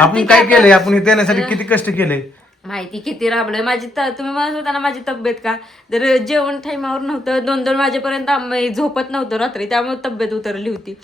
आपण काय केलंय? आपण हे देण्यासाठी किती कष्ट केले? माहिती किती राबलोय? माझी त- तुम्ही म्हणत होता ना माझी तब्येत का? तर जेवण टाइमावर नव्हतं. दोन दोन वाजेपर्यंत आम्ही झोपत नव्हतं रात्री. त्यामुळे तब्येत उतरली होती.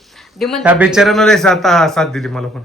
ती म्हणते त्या बेचाऱ्यानं लय साथ साथ दिली मला पण.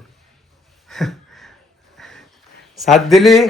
साथ दिली.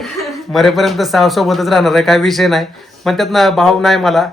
मरेपर्यंत साव सोबतच राहणार आहे. काय विषय नाही. पण त्यात ना भाव नाही मला.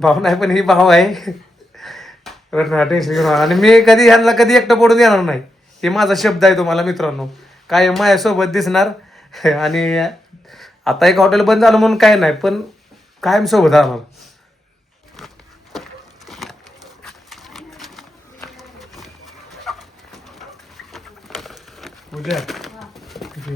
भाव नाही पण ही भाव आहे. टेन्शन घेऊन आणि मी कधी ह्यांना कधी एकटं पडून येणार नाही. हे माझा शब्द आहे तुम्हाला मित्रांनो. काय माझ्यासोबत दिसणार. आणि आता एक हॉटेल बंद झालं म्हणून काय नाही पण कायम सोबत राहणार.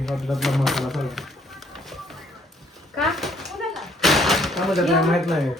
हॉटेलातला मसाला सगळा माहीत नाही.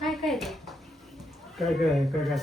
काय काय काय काय काय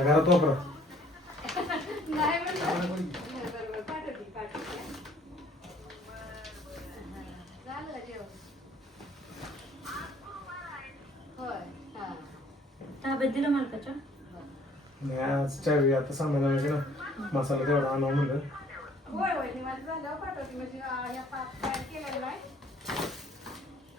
आता घरात वापरा. ताब्यात दिलं मालकाच्या नाही, आज चावी आता सांगायला लागेल ना. मसाला तेवढा आणा म्हणलं.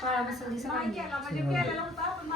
काळा मसाला दिसा तिकडे पण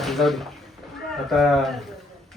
आता जाऊ दे. आता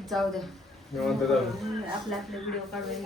जाऊ द्या. निवांत जाऊ दे. आपले आपले व्हिडिओ काढून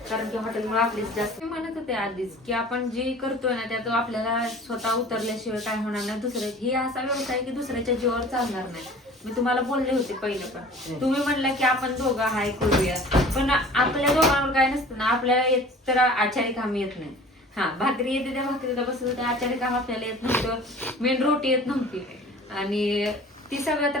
कारण की हॉटेलमुळे आपलीच जास्त मी म्हणत होते आधीच की आपण जे करतोय ना त्यात आपल्याला स्वतः उतरल्याशिवाय काय होणार नाही. दुसरे ही असा व्यवसाय की दुसऱ्याच्या जीवावर चालणार नाही. मी तुम्हाला बोलले होते पहिलं पण. तुम्ही म्हणला की आपण दोघं हाय करूया. पण आपल्या दोघांवर काय नसतं ना आपल्याला येत तर आचारी काम येत नाही. हा भाकरी येते त्या भाकरीला बसत होते आचारी काम आपल्याला येत नव्हतं मेन रोटी येत नव्हती. आणि ती सगळं तर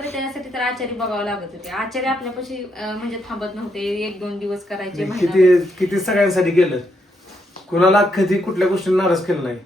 त्यासाठी तर आचारी बघावं लागत होते. आचारी आपल्यापाशी अं, म्हणजे थांबत नव्हते एक दोन दिवस करायचे किती किती सगळ्यांसाठी केलं? कुणाला कधी कुठल्या गोष्टी नाराज केलं नाही?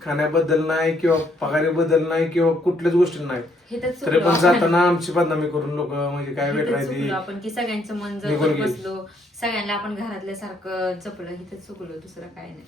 खाण्याबद्दल नाही किंवा पगारीबद्दल नाही किंवा कुठल्याच गोष्टी नाही. हे तर तरी चुकलो पण आपण. जाताना आमची बदनामी करून लोक म्हणजे काय हे तर राहिली चुकलो. आपण की सगळ्यांचं मन निघून जर गेली. बसलो. सगळ्यांना आपण घरातल्या सारखं जपलं. हे तर चुकलो. दुसरं काय नाही.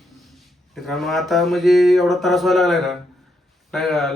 मित्रांनो आता म्हणजे एवढा त्रास व्हायला लागलाय ना. नाही का,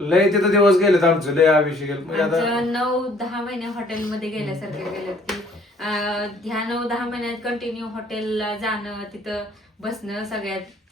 लय तिथं दिवस गेलेत आमचं. लय आयुष्य गेलं म्हणजे आता आमचं नऊ दहा महिने हॉटेलमध्ये गेल्यासारखे गेलेत की अं, ह्या नऊ दहा महिन्यात कंटिन्यू हॉटेलला जाणं तिथं बसणं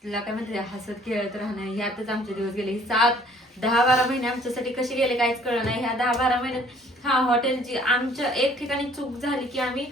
सगळ्यातला काय म्हणते हसत खेळत राहणं ह्यातच आमचे दिवस गेले. ही सात दहा बारा महिने आमच्यासाठी कसे गेले काहीच कळलं नाही. ह्या दहा बारा महिन्यात हा हॉटेलची आमच्या एक ठिकाणी चूक झाली की आम्ही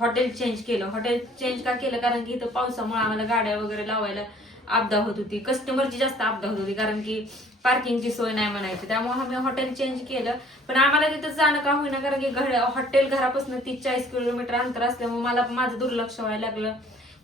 हॉटेल चेंज केलं. हॉटेल चेंज का केलं? कारण की इथं पावसामुळे आम्हाला गाड्या वगैरे लावायला आपदा होत होती. कस्टमरची जास्त आपदा होत होती कारण की पार्किंगची सोय नाही म्हणायची. त्यामुळे आम्ही हॉटेल चेंज केलं. पण आम्हाला तिथं जाणं का होईना कारण की घर हॉटेल घरापासून तीस चाळीस किलोमीटर अंतर असल्यामुळे मला माझं दुर्लक्ष व्हायला लागलं.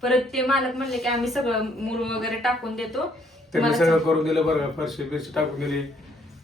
परत ते मालक म्हणले की आम्ही सगळं मूळ वगैरे टाकून देतो. त्यांनी सगळं करून दिलं बरं का फरशी बिरशी टाकून दिली.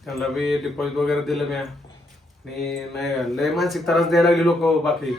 त्यांना बी डिपॉझिट वगैरे दिलं म्या. आणि नाही लय मानसिक त्रास द्यायला लागली लोक बाकी.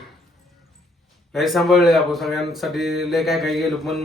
लय सांभाळले आपण सगळ्यांसाठी लय काय काय गेलो पण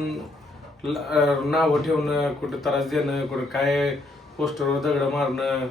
नावं ठेवणं कुठं त्रास देणं कुठं काय पोस्टरवर दगड मारणं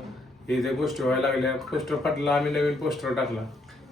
हे त्या गोष्टी व्हायला लागल्या. पोस्टर फाटला आम्ही नवीन पोस्टर टाकला.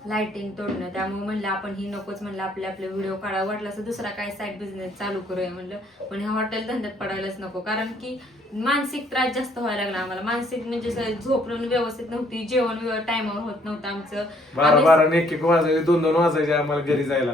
लाइटिंग तोडणं. त्यामुळे म्हणलं आपण ही नकोच म्हणलं आपले आपले व्हिडिओ काढा वाटलं असं दुसरा काय साईड बिझनेस चालू करूया म्हणलं. पण ह्या हॉटेल धंद्यात पडायलाच नको. कारण की मानसिक त्रास जास्त व्हायला लागला आम्हाला. मानसिक म्हणजे झोपणं व्यवस्थित नव्हती. जेवण टायमावर होत नव्हतं आमचं. बारा बारा आणि एक एक वाजायचे. दोन दोन वाजायचे आम्हाला घरी जायला.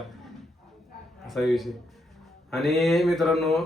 असा विषय. आणि मित्रांनो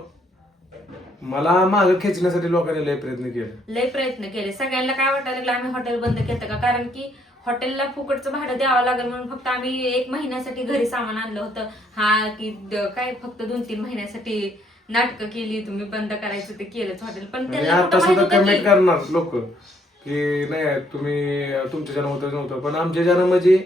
मला मागं खेचण्यासाठी लोकांनी लय प्रयत्न केले. लय प्रयत्न केले. सगळ्यांना काय वाटायला लागलं? आम्ही हॉटेल बंद केलं का? कारण की हॉटेलला फुकटचं भाडं द्यावं लागेल म्हणून फक्त आम्ही एक महिन्यासाठी घरी सामान आणलं होतं. हा की काय फक्त दोन तीन महिन्यासाठी नाटकं केली तुम्ही बंद करायचं ते केलंच हॉटेल. पण आता सुद्धा कमेंट करणार लोक की नाही तुम्ही तुमच्या जन्म होतं नव्हतं. पण आमच्या जन्म म्हणजे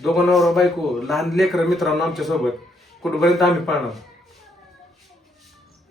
दोघं नवरा बायको लहान लेकरं मित्रांनो आमच्यासोबत कुठपर्यंत आम्ही पाळणार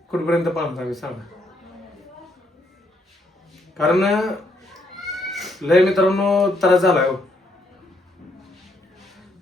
कुठपर्यंत पाळणार आम्ही सांगा. कारण लय मित्रांनो त्रास झालाय हो.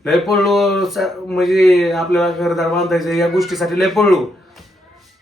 लय पडलो म्हणजे आपल्याला घरदार बांधायचं या गोष्टीसाठी लय पडलो.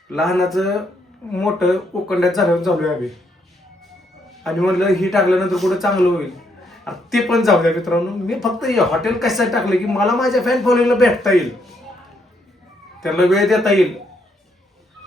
लहानाचं मोठं उकंड्यात झाल्यावर झालोय आम्ही. आणि म्हटलं ही टाकल्यानंतर कुठं चांगलं होईल? ते पण जाऊ द्या मित्रांनो. मी फक्त हे हॉटेल कशासाठी टाकलं की मला माझ्या फॅन फॉलोईंगला भेटता येईल. त्याला वेळ देता येईल.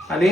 आणि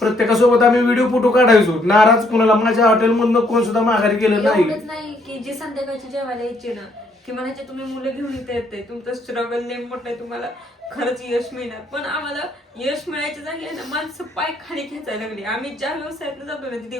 प्रत्येकासोबत आम्ही व्हिडिओ फोटो काढायचो. नाराज कुणाला? माझ्या हॉटेलमधनं कोण सुद्धा माघारी गेलं नाही. की जे संध्याकाळच्या जेवायला यायचे ना की म्हणायचे तुम्ही मुलं घेऊन इथे येते तुमचं स्ट्रगल लय मोठं आहे. तुम्हाला खरंच यश मिळणार. पण आम्हाला यश मिळायच्या जागे ना माणसं पाय खाली खेचायला लागली. आम्ही ज्या व्यवसायात जातो ना तिथे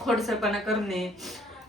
खोडसरपणा करणे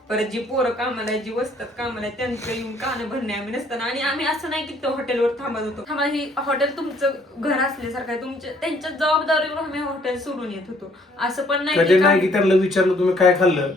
परत जी पोरं कामाला जी वसतात कामाला त्यांचं येऊन कानं भरणे आम्ही नसताना. आणि आम्ही असं नाही की तो हॉटेलवर थांबत होतो. थांबा ही हॉटेल तुमचं घर असल्यासारखं आहे. तुमच्या त्यांच्या जबाबदारीवर आम्ही हॉटेल सोडून येत होतो. असं पण नाही कधी की नाही की त्यांना विचारलं तुम्ही काय खाल्लं?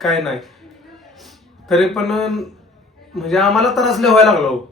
काय नाही. तरी पण म्हणजे आम्हाला त्रास लय व्हायला लागलो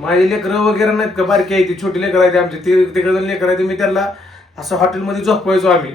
माझी लेकरं वगैरे नाहीत का? बारकी आहे ती छोटी लेकरं आहेत आमची. ती तिकडे लेकरं आहेत मी त्यांना असं हॉटेलमध्ये झोपवायचो आम्ही.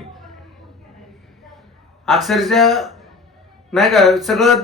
अक्षरशः नाही का सगळं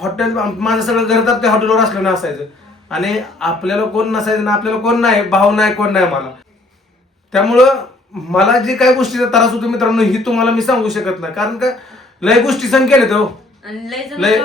हॉटेल माझं सगळं घरदार त्या हॉटेलवर असलं ना असायचं. आणि आपल्याला कोण नसायचं ना आपल्याला कोण नाही भाव नाही कोण नाही मला त्यामुळं मला जे काही गोष्टीचा त्रास होतो मित्रांनो ही तुम्हाला मी सांगू शकत नाही. कारण का लय गोष्टी सण केले तो आणि लय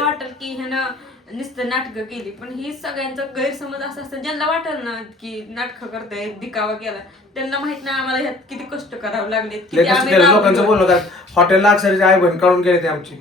की नुसतं नाटकं केली पण ही सगळ्यांचा गैरसमज असा असतो. ज्यांना वाटेल ना की नाटकं करताय दिकावा केला त्यांना माहीत नाही आम्हाला ह्यात किती कष्ट करावे लागले किती लय कष्ट आम्ही केलं राबलो. लोकांचं बोलणं काय हॉटेलला अक्षरशः आई बहीण काढून गेले ते आमची.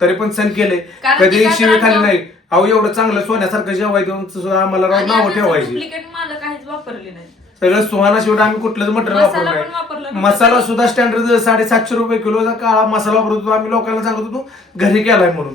तरी पण सण केले. कारण की कधी काय शिवे खाली? नाही. अहो एवढं चांगलं सोन्यासारखं जेवायचं सुद्धा आम्हाला राव आणि नावं आम्ही असं ठेवायची माल काहीच वापरले नाही सगळं सुहाना शिवडा आम्ही कुठलंच मटेरियल मसाला वापरलं पण वापरला नाही नव्हता. मसाला सुद्धा स्टँडर्ड साडेसातशे रुपये किलोचा काळा मसाला वापरत होतो. आम्ही लोकांना सांगत होतो घरी केलाय म्हणून.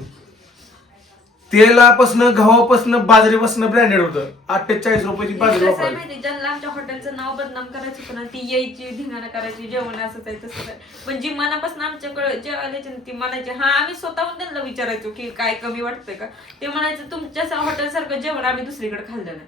तेलापासनं गव्हापासनं बाजरीपासनं ब्रँडेड होतं. अठ्ठेचाळीस रुपयाची बाजरी कसं आहे वापरायची. माहिती ज्यांना आमच्या हॉटेलचं नाव बदनाम करायचं ना ती यायची धिंगाणा करायची जेवण असंच आहे आहे. पण जी मनापासून आमच्याकडे जेवायला यायची ना ती म्हणायची हा आम्ही स्वतःहून त्यांना विचारायचो की काय कमी वाटतंय का? ते म्हणायचं तुमच्या हॉटेल सारखं जेवण आम्ही दुसरीकडे खाल्लं नाही.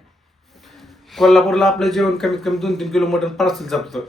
कोल्हापूरला आपलं जेवण कमीत कमी दोन तीन किलो मटन पार्सल जातं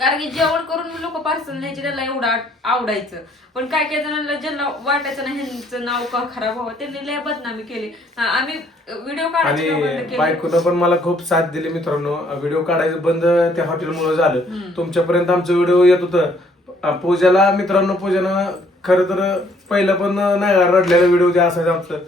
कारण की जेवण करून लोक पार्सल न्यायचे त्याला एवढं आवडायचं. पण काय काय जणांना ज्यांना वाटायचं ना ह्यांचं नाव का खराब व्हावं त्यांनी लय बदनामी केली. आम्ही व्हिडिओ काढायचे आणि. बायकोनं पण मला खूप साथ दिली मित्रांनो. व्हिडिओ काढायचं बंद त्या हॉटेलमुळे झालं. तुमच्यापर्यंत आमचं व्हिडिओ येत होतं. पूजाला मित्रांनो पूजानं खरं तर पहिलं पण नाही रडलेला व्हिडिओ जे असायचं आमचं.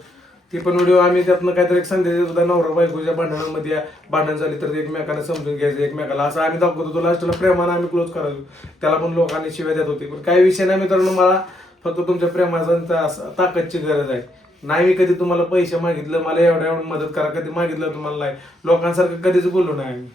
ती पण व्हिडिओ आम्ही त्यातनं काहीतरी एक संदेश देत होता नवरा बायकोच्या भांडणांमध्ये भांडण झाली तर एकमेकांना समजून घ्यायचं एकमेकाला असं आम्ही दाखवत होतो लास्टला प्रेमानं आम्ही क्लोज करायचो. त्याला पण लोकांनी शिव्या देत होते. पण काही विषय नाही मित्रांनो मला फक्त तुमच्या प्रेमाचा ताकदची गरज आहे. नाही मी कधी तुम्हाला पैसे मागितलं मला एवढ्या एवढं मदत करा कधी मागितलं तुम्हाला नाही. लोकांसारखं कधीच बोललो नाही आम्ही.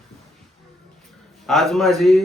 आज माझी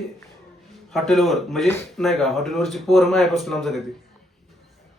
हॉटेलवर म्हणजे नाही का हॉटेलवरची पोरं माझ्यापासून आमच्या ती.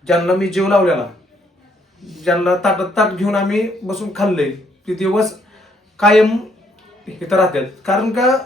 ज्यांना मी जीव लावलेला. ज्यांना ताटात ताट घेऊन आम्ही बसून खाल्ले ते दिवस कायम इथं राहतात. कारण का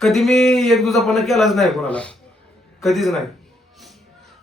कधी मी एक दुजापणा केलाच नाही कोणाला. कधीच नाही.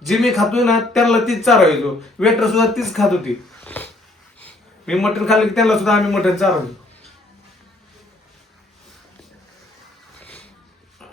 जी मी खातोय ना त्यांना तीच चारायचो. वेटर सुद्धा तीच खात होती. मी मटण खाल्लं की त्यांना सुद्धा आम्ही मटण चारायचो.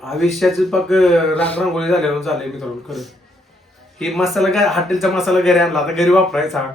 आयुष्याची पग रांग रांगोळी झाल्यावर झाले मित्रांनो खरं. हे मसाला काय हॉटेलचा मसाला घरी आणला आता घरी वापरायचा.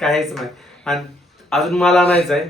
काहीच नाही. आणि अजून मला आणायचं आहे.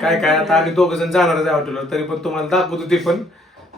काय काय आता आम्ही दोघ जण जाणारच आहे हॉटेलवर तरी पण तुम्हाला दाखवतो ते पण.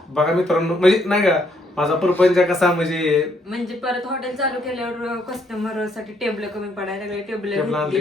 बघा मित्रांनो म्हणजे नाही का माझा परपंच कसा म्हणजे म्हणजे परत हॉटेल चालू केल्यावर कस्टमरसाठी टेबल कमी पडायला लागले टेबल.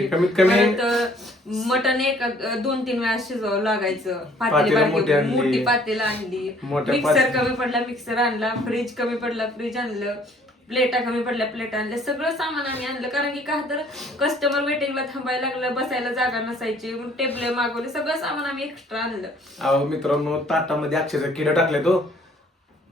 कमीत कमी- मटन एक दोन तीन वेळा शिजवावं लागायचं. पातेलं मोठी पातेला आणली. मिक्सर कमी पडला मिक्सर आणला फ्रीज कमी पडला फ्रीज आणलं. प्लेटा कमी पडल्या प्लेट आणल्या. सगळं सामान आम्ही आणलं. कारण की का तर कस्टमर वेटिंगला थांबायला लागलं बसायला जागा नसायची टेबल मागवले सगळं सामान आम्ही एक्स्ट्रा आणलं. अहो मित्रांनो ताटामध्ये अक्षरशः किडं टाकले तो.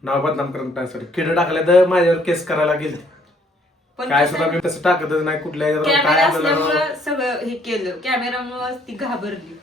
नाव बदनाम करण्यासाठी किडं टाकले तर माझ्यावर केस करायला गेले पण काय सुद्धा मी तसं टाकतच नाही कुठल्या सगळं हे केलं. कॅमेरामुळं ती घाबरली.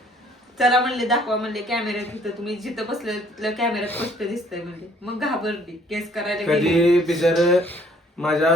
चला म्हणले दाखवा म्हणले कॅमेऱ्यात तिथं तुम्ही जिथं बसले तिथलं कॅमेऱ्यात स्पष्ट दिसतंय म्हणले. मग घाबरली. केस करायला गेली. कधी बिचार माझ्या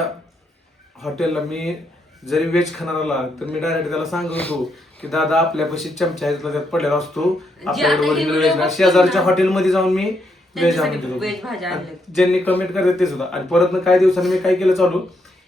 हॉटेलला मी जरी व्हेज खाणाराला तर मी डायरेक्ट त्याला सांगत होतो की दादा आपल्यापाशी चमचा आहे त्यात पडलेला असतो. आपल्याकडे नाही. शेजारच्या हॉटेलमध्ये जाऊन मी व्हेज त्यांच्यासाठी आणून देतो. veg भाज्या आणि आणल्यात. ज्यांनी कमेंट करतात ते सुद्धा. आणि परत काही दिवसांनी मी काय केलं चालू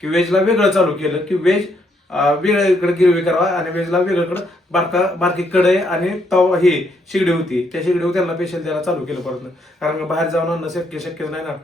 की व्हेजला वेगळं चालू केलं की व्हेज वेगळ्या इकडे गिरवी करावा आणि व्हेजला वेगळीकडे बारका बारकी कढई आणि तवा हे शिगडी होती. त्या शिगडीवर त्यांना स्पेशल द्यायला चालू केलं परत. कारण बाहेर जाऊन शक्य शक्यच नाही ना.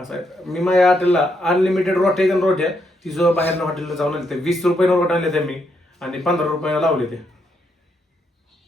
असं आहे. मी माझ्या हॉटेलला अनलिमिटेड रोटे आणि रोट्या ती सुद्धा बाहेरनं हॉटेलला जाऊन आले ते वीस रुपयानं रोट आणले त्या मी आणि पंधरा रुपयाला लावले ते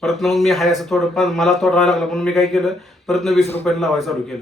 परत मग मी हाय असं थोडं पण मला थोडं राहायला लागला म्हणून मी काय केलं परत वीस रुपयाने लावायला चालू केलं.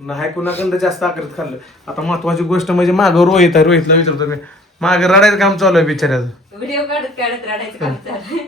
नाही कुणाकडं जास्त आकृत खाल्लं. आता महत्वाची गोष्ट म्हणजे मागं रोहित आहे. रोहितला विचारतो मी मागं रडायचं काम चालू आहे बिचाऱ्याचं. व्हिडिओ काढत काढत रडायचं काम चाललंय.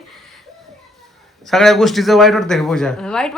सगळ्या गोष्टीचं वाईट वाटतंय का पूजा?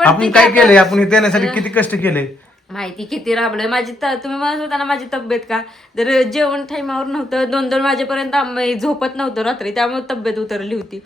आपण काय केलंय? आपण हे देण्यासाठी किती कष्ट केले? माहिती किती राबलंय. माझी त- तुम्ही म्हणत होता ना माझी तब्येत का? तर जेवण टाइमावर नव्हतं. दोन दोन वाजेपर्यंत आम्ही झोपत नव्हतं रात्री. त्यामुळे तब्येत उतरली होती.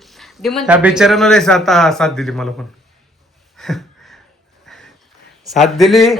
ते त्या बिचाऱ्यानं लय साथ साथ दिली मला पण. साथ दिली.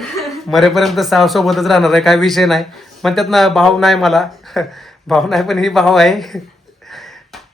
मरेपर्यंत साव सोबतच राहणार आहे. काय विषय नाही. पण त्यात ना भाव नाही मला. भाव नाही पण ही भाव आहे.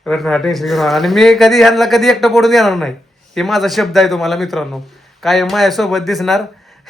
टेन्शन घेऊन आणि मी कधी ह्यांना कधी एकटं पडून येणार नाही. हे माझा शब्द आहे तुम्हाला मित्रांनो. काय माझ्यासोबत दिसणार?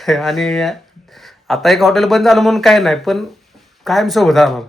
आणि आता एक हॉटेल बंद झालं म्हणून काय नाही पण कायम सोबत राहणार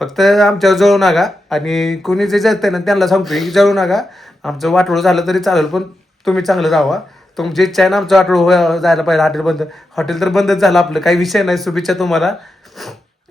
फक्त आमच्यावर जळू नका आणि कोणी जे जाते ना त्यांना सांगतोय की जळू नका. आमचं वाटोळं झालं तरी चालेल पण तुम्ही चांगलं राहा तुमची इच्छा आहे ना आमचं वाटोळ हो- जायला पाहिजे हॉटेल बंद. हॉटेल तर बंदच झालं आपलं काही विषय नाही शुभेच्छा तुम्हाला.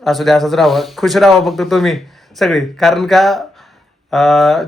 असू द्या असंच राहावं. खुश राहावं फक्त तुम्ही सगळी. कारण का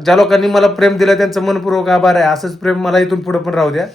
ज्या लोकांनी मला प्रेम दिलं त्यांचं मनपूर्वक आभार आहे. असंच प्रेम मला इथून पुढं पण राहू द्या.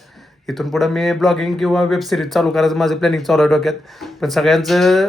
इथून पुढं मी ब्लॉगिंग किंवा वेब सिरीज चालू करायचं माझं प्लॅनिंग चालू आहे डोक्यात. पण सगळ्यांचं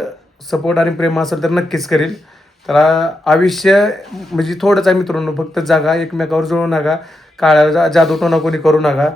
सपोर्ट आणि प्रेम असेल तर नक्कीच करील तर आयुष्य म्हणजे थोडंच आहे मित्रांनो फक्त जागा एकमेकावर जुळू नका काळ्या जा- जादूटोना कोणी करू नका.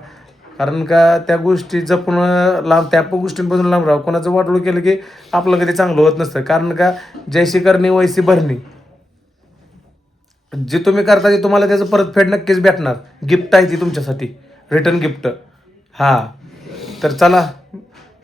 कारण का त्या गोष्टी जपून लांब त्या गोष्टींपासून लांब राहा. कोणाचं वाटोळ केलं की आपलं कधी चांगलं होत नसतं. कारण का जैशी करणे वैसी भरणी. जे तुम्ही करता ते तुम्हाला त्याचं परतफेड नक्कीच भेटणार. गिफ्ट आहे ती तुमच्यासाठी. रिटर्न गिफ्ट हां. तर चला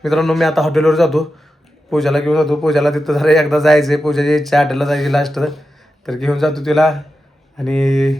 मित्रांनो मी आता हॉटेलवर जातो. पूजाला घेऊन जातो. पूजाला तिथं जरा एकदा जायचं आहे पूजाची इच्छा हॉटेलला जायची लास्ट तर घेऊन जातो तिला. आणि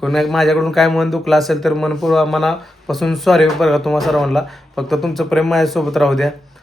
कोणी माझ्याकडून काय मन दुखलं असेल तर मनपूर्व मनापासून सॉरी बरं का तुम्हाला सर्वांना. फक्त तुमचं प्रेम माझ्यासोबत राहू द्या.